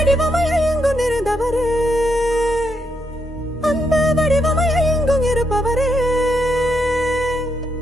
வடிவமாய் எங்கும் நிறைந்தவரே அன்பு வடிவமாய் எங்கும் இருப்பவரே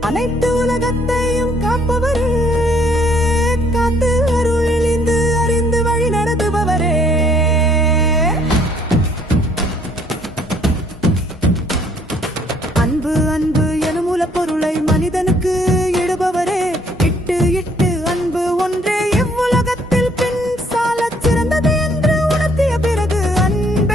அனைத்து உலகத்தையும் காப்பவரே. காத்து அருள் இழிந்து அறிந்து வழி நடத்துபவரே.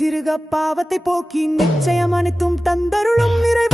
திருக பாவத்தை போக்கி நிச்சயம் அனைத்தும் தந்தருளும் நிறைவு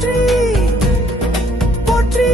போற்றி போற்றி.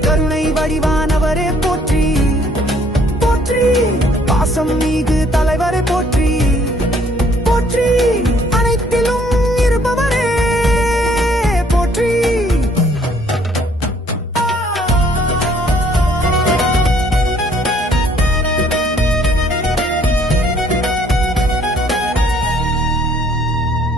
கருணை வடிவானவரே போற்றி போற்றி. பாசம் மீது